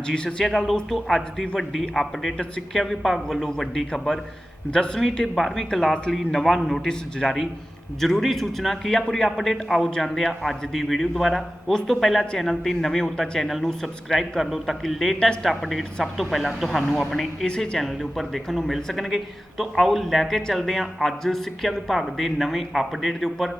ਜੀ ਸਤਿ ਸ਼੍ਰੀ ਅਕਾਲ ਦੋਸਤੋ। ਅੱਜ ਦੀ ਵੱਡੀ ਅਪਡੇਟ ਸਿੱਖਿਆ ਵਿਭਾਗ ਵੱਲੋਂ ਵੱਡੀ ਖਬਰ। 10ਵੀਂ ਤੇ 12ਵੀਂ ਕਲਾਸ ਲਈ ਨਵਾਂ ਨੋਟਿਸ ਜਾਰੀ। ਜ਼ਰੂਰੀ ਸੂਚਨਾ, ਕੀ ਆ ਪੂਰੀ ਅਪਡੇਟ ਆਓ ਜਾਂਦੇ ਆ ਅੱਜ ਦੀ ਵੀਡੀਓ ਦੁਆਰਾ। ਉਸ ਤੋਂ ਪਹਿਲਾਂ ਚੈਨਲ ਤੇ ਨਵੇਂ ਹੋ ਤਾਂ ਚੈਨਲ ਨੂੰ ਸਬਸਕ੍ਰਾਈਬ ਕਰ ਲਓ ਤਾਂ ਕਿ ਲੇਟੈਸਟ ਅਪਡੇਟ ਸਭ ਤੋਂ ਪਹਿਲਾਂ ਤੁਹਾਨੂੰ ਆਪਣੇ ਇਸੇ ਚੈਨਲ ਦੇ ਉੱਪਰ ਦੇਖਣ ਨੂੰ ਮਿਲ ਸਕਣਗੇ। ਤਾਂ ਆਓ ਲੈ ਕੇ ਚੱਲਦੇ ਆ ਅੱਜ ਸਿੱਖਿਆ ਵਿਭਾਗ ਦੇ ਨਵੇਂ ਅਪਡੇਟ ਦੇ ਉੱਪਰ।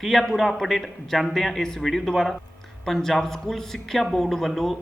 ਕੀ ਆ ਪੂਰਾ ਅਪਡੇਟ ਜਾਂਦੇ ਆ ਇਸ ਵੀਡੀਓ ਦੁਆਰਾ। ਪੰਜਾਬ ਸਕੂਲ ਸਿੱਖਿਆ ਬੋਰਡ ਵੱਲੋਂ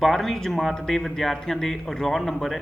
12ਵੀਂ ਜਮਾਤ ਦੇ ਵਿਦਿਆਰਥੀਆਂ ਦੇ ਰੋਲ ਨੰਬਰ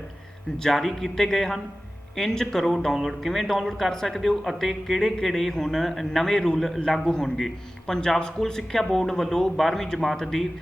ਜਾਰੀ ਕੀਤੇ ਗਏ ਹਨ। ਇੰਜ ਕਰੋ ਡਾਊਨਲੋਡ ਕਿਵੇਂ ਡਾਊਨਲੋਡ ਕਰ ਸਕਦੇ ਹੋ ਅਤੇ ਕਿਹੜੇ-ਕਿਹੜੇ ਹੁਣ ਨਵੇਂ ਰੂਲ ਲਾਗੂ ਹੋਣਗੇ। ਪੰਜਾਬ ਸਕੂਲ ਸਿੱਖਿਆ ਬੋਰਡ ਵੱਲੋਂ 12ਵੀਂ ਜਮਾਤ ਦੀ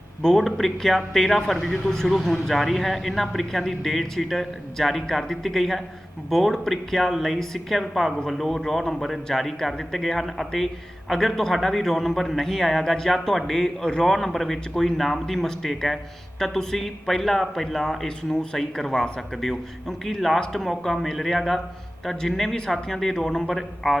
ਬੋਰਡ ਪ੍ਰੀਖਿਆ 13 ਫਰਵਰੀ ਤੋਂ ਸ਼ੁਰੂ ਹੋਣ ਜਾ ਰਹੀ ਹੈ। ਇਹਨਾਂ ਪ੍ਰੀਖਿਆ ਦੀ ਡੇਟ ਸ਼ੀਟ ਜਾਰੀ ਕਰ ਦਿੱਤੀ ਗਈ ਹੈ। ਬੋਰਡ ਪ੍ਰੀਖਿਆ ਲਈ ਸਿੱਖਿਆ ਵਿਭਾਗ ਵੱਲੋਂ ਰੋਲ ਨੰਬਰ ਜਾਰੀ ਕਰ ਦਿੱਤੇ ਗਏ ਹਨ ਅਤੇ ਅਗਰ ਤੁਹਾਡਾ ਵੀ ਰੋਲ ਨੰਬਰ ਨਹੀਂ ਆਇਆਗਾ ਜਾਂ ਤੁਹਾਡੇ ਰੋਲ ਨੰਬਰ ਵਿੱਚ ਕੋਈ ਨਾਮ ਦੀ ਮਿਸਟੇਕ ਹੈ, ਤਾਂ ਤੁਸੀਂ ਪਹਿਲਾਂ ਪਹਿਲਾਂ ਇਸ ਨੂੰ ਸਹੀ ਕਰਵਾ ਸਕਦੇ ਹੋ। ਕਿਉਂਕਿ ਲਾਸਟ ਮੌਕਾ ਮਿਲ ਰਿਹਾਗਾ, ਤਾਂ ਜਿੰਨੇ ਵੀ ਸਾਥੀਆਂ ਦੇ ਰੋਲ ਨੰਬਰ ਆ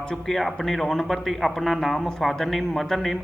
ਚੁੱਕੇ ਆ, ਆਪਣੇ ਰੋਲ ਨੰਬਰ ਤੇ ਆਪਣਾ ਨਾਮ, ਫਾਦਰ ਨੇਮ, ਮਦਰ ਨੇਮ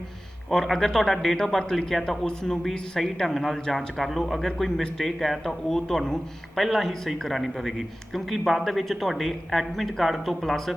ਔਰ ਅਗਰ ਤੁਹਾਡਾ ਡੇਟ ਆਫ ਬਰਥ ਲਿਖਿਆ ਤਾਂ ਉਸ ਨੂੰ ਵੀ ਸਹੀ ਢੰਗ ਨਾਲ ਜਾਂਚ ਕਰ ਲਓ। ਅਗਰ ਕੋਈ ਮਿਸਟੇਕ ਹੈ ਤਾਂ ਉਹ ਤੁਹਾਨੂੰ ਪਹਿਲਾਂ ਹੀ ਸਹੀ ਕਰਾਣੀ ਪਵੇਗੀ। ਕਿਉਂਕਿ ਬਾਅਦ ਦੇ ਵਿੱਚ ਤੁਹਾਡੇ ਐਡਮਿਟ ਕਾਰਡ ਤੋਂ ਪਲੱਸ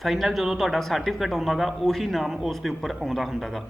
ਫਾਈਨਲ ਜਦੋਂ ਤੁਹਾਡਾ ਸਰਟੀਫਿਕੇਟ ਆਉਂਦਾਗਾ, ਉਹੀ ਨਾਮ ਉਸ ਦੇ ਉੱਪਰ ਆਉਂਦਾ ਹੁੰਦਾਗਾ।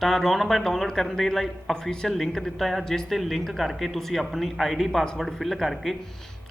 ਤਾਂ ਰੋਲ ਨੰਬਰ ਡਾਊਨਲੋਡ ਕਰਨ ਦੇ ਲਈ ਅਫੀਸ਼ੀਅਲ ਲਿੰਕ ਦਿੱਤਾ ਹੈ ਜਿਸ ਤੇ ਲਿੰਕ ਕਰਕੇ ਤੁਸੀਂ ਆਪਣੀ ਆਈਡੀ ਪਾਸਵਰਡ ਫਿਲ ਕਰਕੇ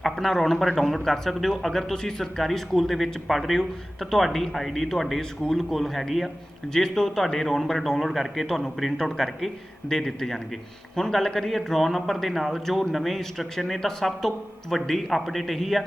ਆਪਣਾ ਰੋਲ ਨੰਬਰ ਡਾਊਨਲੋਡ ਕਰ ਸਕਦੇ ਹੋ। ਅਗਰ ਤੁਸੀਂ ਸਰਕਾਰੀ ਸਕੂਲ ਦੇ ਵਿੱਚ ਪੜ੍ਹ ਰਹੇ ਹੋ, ਤਾਂ ਤੁਹਾਡੀ ਆਈਡੀ ਤੁਹਾਡੇ ਸਕੂਲ ਕੋਲ ਹੈਗੀ ਆ, ਜਿਸ ਤੋਂ ਤੁਹਾਡੇ ਰੋਲ ਨੰਬਰ ਡਾਊਨਲੋਡ ਕਰਕੇ ਤੁਹਾਨੂੰ ਪ੍ਰਿੰਟ ਆਊਟ ਕਰਕੇ ਦੇ ਦਿੱਤੇ ਜਾਣਗੇ। ਹੁਣ ਗੱਲ ਕਰੀਏ ਰੋਲ ਨੰਬਰ ਦੇ ਨਾਲ ਜੋ ਨਵੇਂ ਇੰਸਟਰਕਸ਼ਨ ਨੇ, ਤਾਂ ਸਭ ਤੋਂ ਵੱਡੀ ਅਪਡੇਟ ਇਹੀ ਆ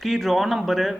ਕਿ ਰੋਲ ਨੰਬਰ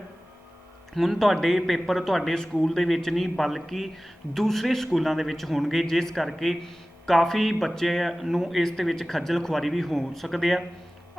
ਹੁਣ ਤੁਹਾਡੇ ਪੇਪਰ ਤੁਹਾਡੇ ਸਕੂਲ ਦੇ ਵਿੱਚ ਨਹੀਂ, ਬਲਕਿ ਦੂਸਰੇ ਸਕੂਲਾਂ ਦੇ ਵਿੱਚ ਹੋਣਗੇ, ਜਿਸ ਕਰਕੇ ਕਾਫੀ ਬੱਚੇ ਨੂੰ ਇਸ ਦੇ ਵਿੱਚ ਖੱਜਲ ਖੁਆਰੀ ਵੀ ਹੋ ਸਕਦੇ ਆ।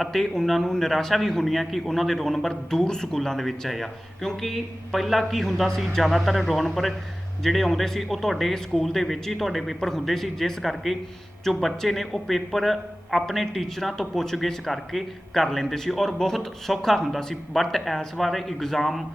ਅਤੇ ਉਹਨਾਂ ਨੂੰ ਨਿਰਾਸ਼ਾ ਵੀ ਹੋਣੀ ਆ ਕਿ ਉਹਨਾਂ ਦੇ ਰੋਲ ਨੰਬਰ ਦੂਰ ਸਕੂਲਾਂ ਦੇ ਵਿੱਚ ਆਏ ਆ। ਕਿਉਂਕਿ ਪਹਿਲਾਂ ਕੀ ਹੁੰਦਾ ਸੀ, ਜ਼ਿਆਦਾਤਰ ਰੋਲ ਨੰਬਰ ਜਿਹੜੇ ਆਉਂਦੇ ਸੀ, ਉਹ ਤੁਹਾਡੇ ਸਕੂਲ ਦੇ ਵਿੱਚ ਹੀ ਤੁਹਾਡੇ ਪੇਪਰ ਹੁੰਦੇ ਸੀ, ਜਿਸ ਕਰਕੇ ਜੋ ਬੱਚੇ ਨੇ ਉਹ ਪੇਪਰ ਆਪਣੇ ਟੀਚਰਾਂ ਤੋਂ ਪੁੱਛਗਿੱਛ ਕਰਕੇ ਕਰ ਲੈਂਦੇ ਸੀ ਔਰ ਬਹੁਤ ਸੌਖਾ ਹੁੰਦਾ ਸੀ। ਬਟ ਇਸ ਵਾਰ ਐਗਜ਼ਾਮ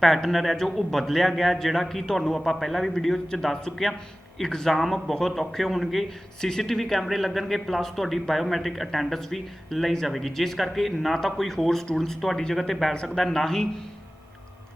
ਪੈਟਰਨ ਹੈ ਜੋ ਉਹ ਬਦਲਿਆ ਗਿਆ, ਜਿਹੜਾ ਕਿ ਤੁਹਾਨੂੰ ਆਪਾਂ ਪਹਿਲਾਂ ਵੀ ਵੀਡੀਓ 'ਚ ਦੱਸ ਚੁੱਕੇ ਹਾਂ ਇਗਜ਼ਾਮ ਬਹੁਤ ਔਖੇ ਹੋਣਗੇ ਸੀਸੀਟੀਵੀ ਕੈਮਰੇ ਲੱਗਣਗੇ ਪਲੱਸ ਤੁਹਾਡੀ ਬਾਇਓਮੈਟ੍ਰਿਕ ਅਟੈਂਡੈਂਸ ਵੀ ਲਈ ਜਾਵੇਗੀ। ਜਿਸ ਕਰਕੇ ਨਾ ਤਾਂ ਕੋਈ ਹੋਰ ਸਟੂਡੈਂਟਸ ਤੁਹਾਡੀ ਜਗ੍ਹਾ ਤੇ ਬੈਠ ਸਕਦਾ, ਨਾ ਹੀ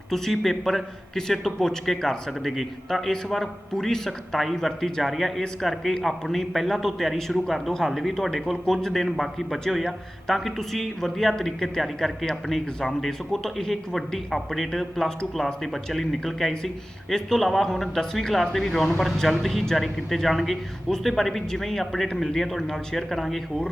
ਤੁਸੀਂ ਪੇਪਰ ਕਿਸੇ ਤੋਂ ਪੁੱਛ ਕੇ ਕਰ ਸਕਦੇਗੇ। ਤਾਂ ਇਸ ਵਾਰ ਪੂਰੀ ਸਖਤਾਈ ਵਰਤੀ ਜਾ ਰਹੀ ਹੈ ਇਸ ਕਰਕੇ ਆਪਣੀ ਪਹਿਲਾਂ ਤੋਂ ਤਿਆਰੀ ਸ਼ੁਰੂ ਕਰ ਦਿਓ। ਹਾਲੇ ਵੀ ਤੁਹਾਡੇ ਕੋਲ ਕੁਝ ਦਿਨ ਬਾਕੀ ਬਚੇ ਹੋਏ ਆ। ਤਾਂ ਕਿ ਤੁਸੀਂ ਵਧੀਆ ਤਰੀਕੇ ਤਿਆਰੀ ਕਰਕੇ ਆਪਣੇ ਐਗਜ਼ਾਮ ਦੇ ਸਕੋ। ਤਾਂ ਇਹ ਇੱਕ ਵੱਡੀ ਅਪਡੇਟ ਪਲੱਸ 2 ਕਲਾਸ ਦੇ ਬੱਚਿਆਂ ਲਈ ਨਿਕਲ ਕੇ ਆਈ ਸੀ। ਇਸ ਤੋਂ ਇਲਾਵਾ ਹੁਣ 10ਵੀਂ ਕਲਾਸ ਦੇ ਵੀ ਰੋਲ ਨੰਬਰ ਜਲਦ ਹੀ ਜਾਰੀ ਕੀਤੇ ਜਾਣਗੇ। ਉਸ ਦੇ ਬਾਰੇ ਵੀ ਜਿਵੇਂ ਹੀ ਅਪਡੇਟ ਮਿਲਦੀ ਹੈ ਤੁਹਾਡੇ ਨਾਲ ਸ਼ੇਅਰ ਕਰਾਂਗੇ। ਹੋਰ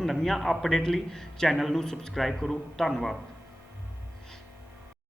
ਨਵੀਆਂ ਅਪਡੇਟ ਲਈ ਚੈਨਲ ਨੂੰ ਸਬਸਕ੍ਰਾਈਬ ਕਰੋ। ਧੰਨਵਾਦ।